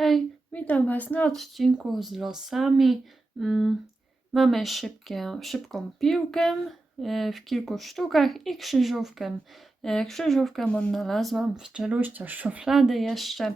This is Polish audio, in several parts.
Hej, witam Was na odcinku z losami. Mm, mamy szybkie, szybką piłkę e, w kilku sztukach i krzyżówkę. E, krzyżówkę odnalazłam w czeluściach szuflady jeszcze.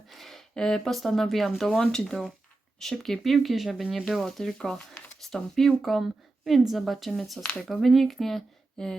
E, postanowiłam dołączyć do szybkiej piłki, żeby nie było tylko z tą piłką, więc zobaczymy co z tego wyniknie.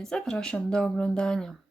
Zapraszam do oglądania.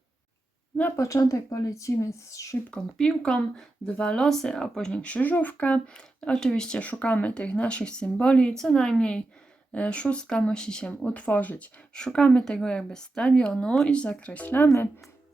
Na początek polecimy z szybką piłką, dwa losy, a później krzyżówka. Oczywiście szukamy tych naszych symboli, co najmniej e, szóstka musi się utworzyć. Szukamy tego jakby stadionu i zakreślamy.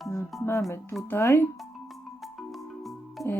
Mm, Mamy tutaj. E,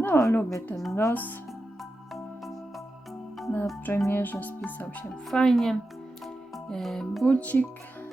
No, lubię ten los. Na premierze spisał się fajnie. E, Bucik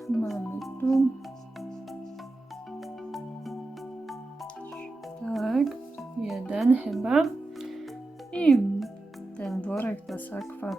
mamy tu. Jeden chyba. I ten worek ta sakwa.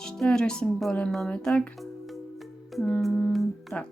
Cztery symbole mamy, tak? Mm, tak.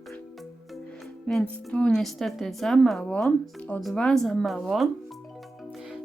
Więc tu niestety za mało. O dwa za mało.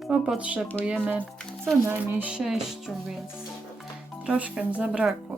Bo potrzebujemy co najmniej sześciu, więc troszkę zabrakło.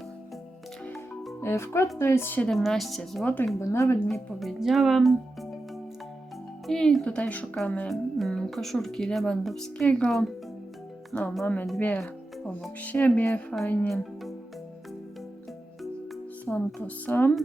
E, Wkład to jest 17 zł, bo nawet nie powiedziałam. I tutaj szukamy mm, koszulki Lewandowskiego. No, mamy dwie obok siebie, fajnie. Są to są.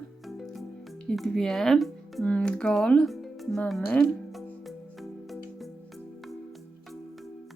I dwie. Mm, Gol mamy.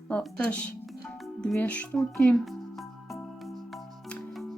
O, też dwie sztuki.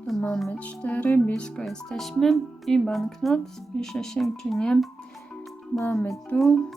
To mamy cztery, blisko jesteśmy. I banknot, pisze się czy nie. Mamy tu.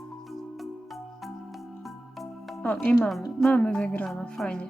O, i mamy. Mamy wygraną, fajnie.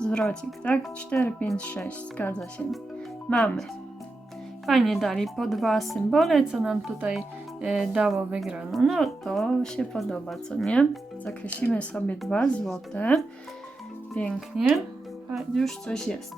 Zwrocik, tak? 4, 5, 6, zgadza się. Mamy. Fajnie dali po dwa symbole, co nam tutaj e, dało wygraną. No to się podoba, co nie? Zakreślimy sobie dwa złote. Pięknie. A już coś jest.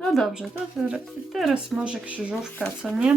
No dobrze, to ter teraz może krzyżówka, co nie?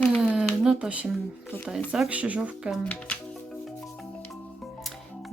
E, no to się tutaj za krzyżówkę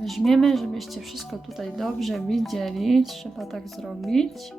weźmiemy, żebyście wszystko tutaj dobrze widzieli. Trzeba tak zrobić.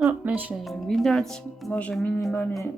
No, myślę, że widać. Może minimalnie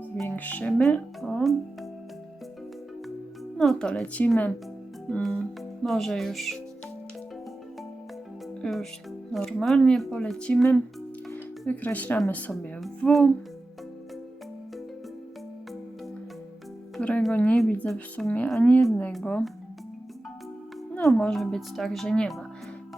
zwiększymy. O. No to lecimy. Mm, może już już normalnie polecimy. Wykreślamy sobie W, którego nie widzę w sumie ani jednego. No, może być tak, że nie ma.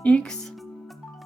X.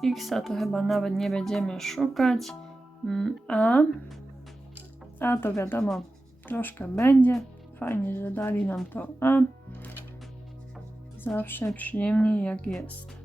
Xa to chyba nawet nie będziemy szukać. Mm, A. A to wiadomo, troszkę będzie. Fajnie, że dali nam to A. Zawsze przyjemniej jak jest.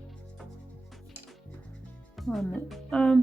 Mamy A.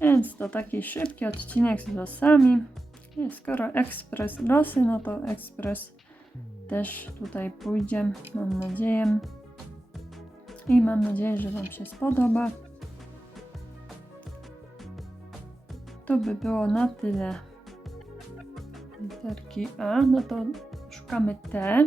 Więc to taki szybki odcinek z losami. Skoro ekspres losy, no to ekspres też tutaj pójdzie, mam nadzieję. I mam nadzieję, że Wam się spodoba. To by było na tyle. Literki A, no to szukamy T.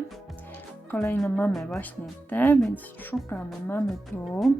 Kolejno mamy właśnie T, więc szukamy. Mamy tu.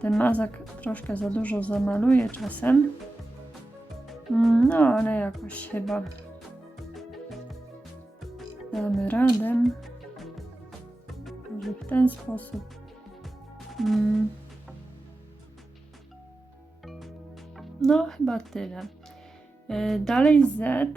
Ten mazak troszkę za dużo zamaluje czasem. No, ale jakoś chyba damy radę. Może w ten sposób. Mm. No, chyba tyle. Yy, Dalej Z.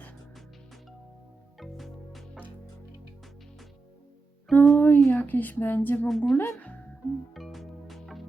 No jakieś będzie w ogóle?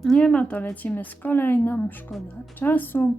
Nie ma, to lecimy z kolejną. Szkoda czasu.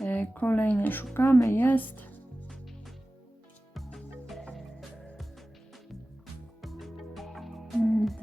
Yy, Kolejne szukamy. Jest.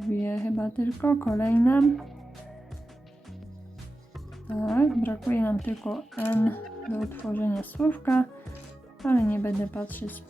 Dwie chyba tylko. Kolejna. Tak, brakuje nam tylko N do utworzenia słówka, ale nie będę patrzeć,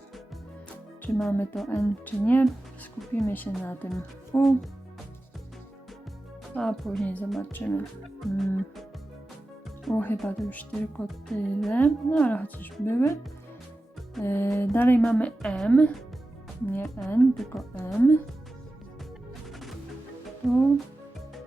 czy mamy to N, czy nie. Skupimy się na tym U, a później zobaczymy. Hmm. U chyba to już tylko tyle, no ale chociaż były. Yy, dalej mamy M. nie N, tylko M. Tu.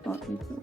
O, i tu.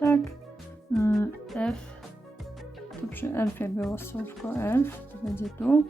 Tak. Mm, F. Tu przy elfie było słówko elf. To będzie tu.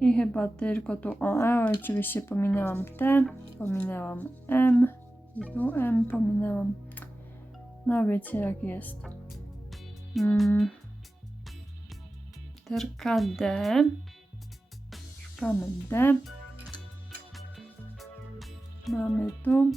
I chyba tylko tu o E. Oczywiście pominęłam T. Pominęłam M. I tu M pominęłam. No wiecie jak jest. Mm. Literka D. Szukamy D. Mamy tu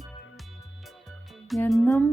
jedną.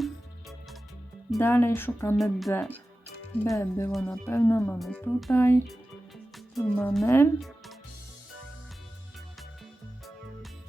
Dalej szukamy B. B było na pewno. Mamy tutaj. Tu mamy.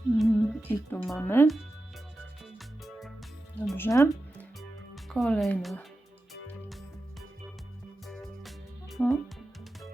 Mm, I tu mamy. Dobrze. Kolejna. O,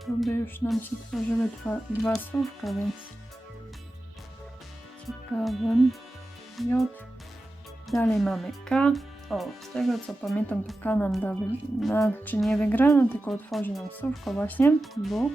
tu by już nam się tworzyły dwa, dwa słówka, więc ciekawym. J. Dalej mamy K. O, z tego co pamiętam, to K nam da, wy- na, czy nie wygrano, tylko utworzy nam słówko właśnie. Bóg.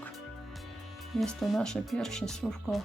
Jest to nasze pierwsze słówko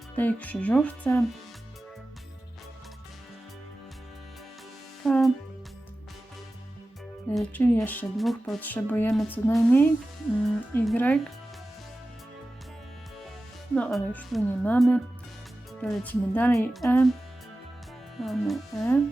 w tej krzyżówce. K. Y, Czyli jeszcze dwóch potrzebujemy co najmniej. Mm, Y. No ale już tu nie mamy. To lecimy dalej. E. Mamy E.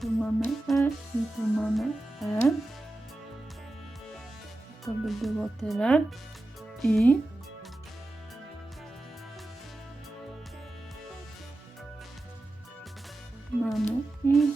Tu mamy E i tu mamy E. To by było tyle. I mamy i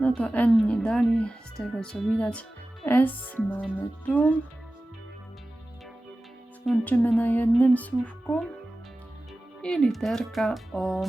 no to N nie dali z tego co widać S mamy tu skończymy na jednym słówku i literka O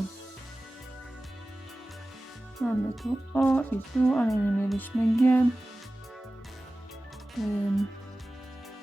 mamy tu O i tu, ale nie mieliśmy G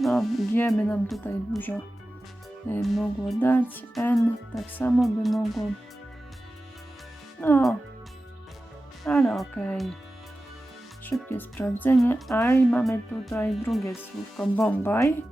no G by nam tutaj dużo mogło dać N tak samo by mogło no, ale okej. Szybkie sprawdzenie. A i mamy tutaj drugie słówko Bombaj.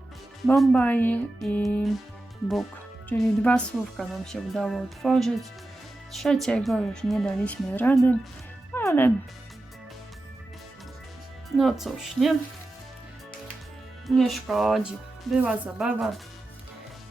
Bombaj i Bóg. Czyli dwa słówka nam się udało utworzyć. Trzeciego już nie daliśmy rady, ale no cóż, nie? Nie szkodzi. Była zabawa.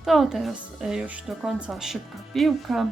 To teraz y, już do końca szybka piłka.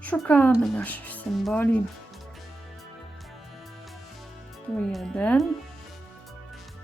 Szukamy naszych symboli. Tu jeden.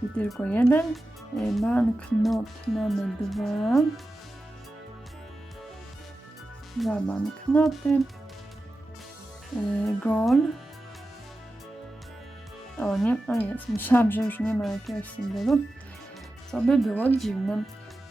I tylko jeden. Y, Banknot mamy dwa. Dwa banknoty. Y, Gol. O nie, a jest. Myślałam, że już nie ma jakiegoś symbolu. Co by było dziwne.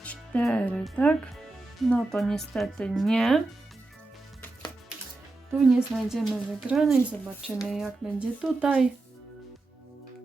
Cztery, tak? No to niestety nie. Tu nie znajdziemy wygranej, zobaczymy jak będzie tutaj.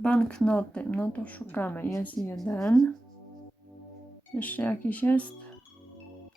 Banknoty, no to szukamy. Jest jeden. Jeszcze jakiś jest?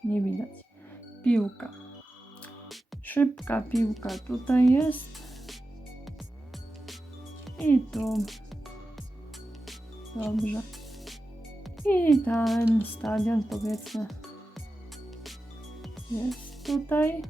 Nie widać. Piłka. Szybka piłka tutaj jest. I tu. Dobrze. I ten stadion powiedzmy jest tutaj.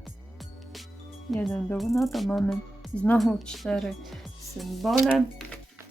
Jeden był, no to mamy znowu cztery symbole,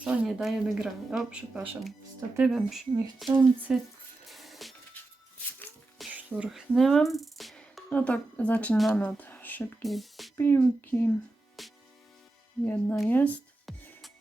co nie daje wygrania. O, przepraszam, statywem niechcący szturchnęłam. No to zaczynamy od szybkiej piłki. Jedna jest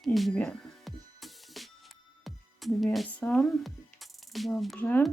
i dwie. Dwie są. Dobrze.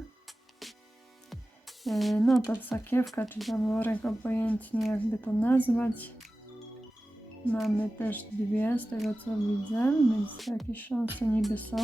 Yy, No to sakiewka czy tam worek, obojętnie jakby to nazwać. Mamy też dwie z tego co widzę, więc jakieś szanse niby są.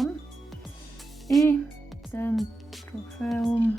I ten trofeum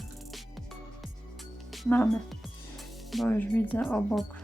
mamy, bo już widzę obok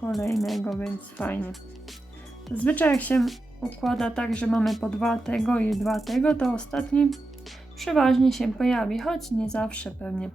kolejnego, więc fajnie. Zazwyczaj jak się układa tak, że mamy po dwa tego i dwa tego, to ostatni przeważnie się pojawi, choć nie zawsze pewnie.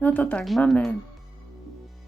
No to tak, mamy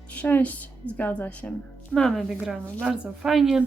6, zgadza się. Mamy wygraną, bardzo fajnie.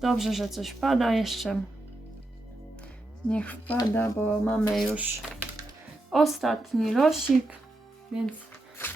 Dobrze, że coś pada jeszcze. niech wpada, bo mamy już ostatni losik, więc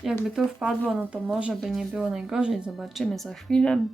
jakby tu wpadło, no to może by nie było najgorzej. Zobaczymy za chwilę.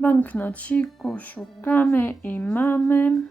Banknociku szukamy i mamy.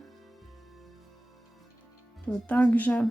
Tu także.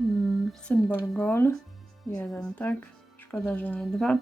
Mm, symbol gol. Jeden, tak? Szkoda, że nie dwa.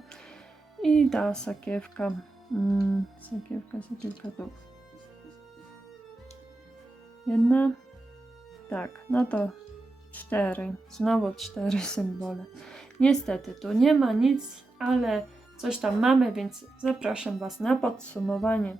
I ta sakiewka. Mm, sakiewka, sakiewka tu. Jedna. Tak, no to cztery. Znowu cztery symbole. Niestety tu nie ma nic, ale coś tam mamy, więc zapraszam Was na podsumowanie.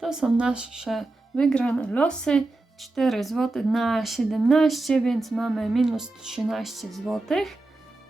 To są nasze wygrane losy. 4 zł na 17, więc mamy minus 13 zł.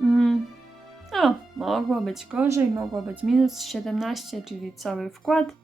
Mm, no, mogło być gorzej, mogło być minus 17, czyli cały wkład.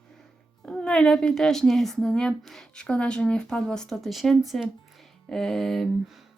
Najlepiej też nie jest, no nie? Szkoda, że nie wpadło 100 tysięcy, yy,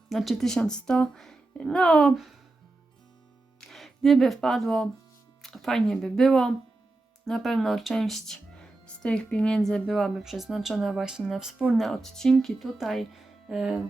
znaczy 1100. No, gdyby wpadło, fajnie by było. Na pewno część z tych pieniędzy byłaby przeznaczona właśnie na wspólne odcinki tutaj. yy,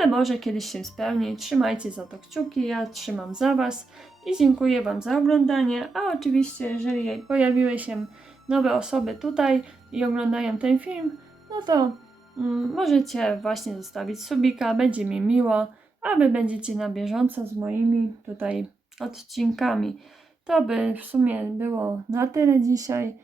ale może kiedyś się spełni. Trzymajcie za to kciuki, ja trzymam za Was i dziękuję Wam za oglądanie. A oczywiście, jeżeli pojawiły się nowe osoby tutaj i oglądają ten film, no to mm, możecie właśnie zostawić subika, będzie mi miło, a Wy będziecie na bieżąco z moimi tutaj odcinkami. To by w sumie było na tyle dzisiaj.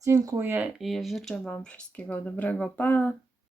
Dziękuję i życzę Wam wszystkiego dobrego. Pa!